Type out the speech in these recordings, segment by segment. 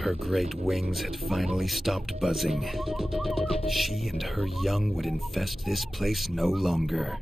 Her great wings had finally stopped buzzing. She and her young would infest this place no longer.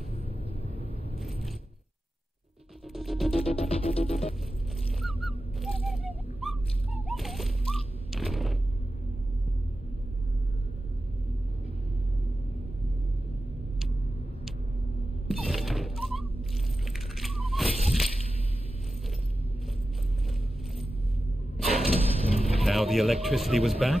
Now the electricity was back,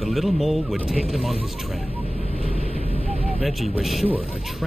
the little mole would take them on his track. Reggie was sure a track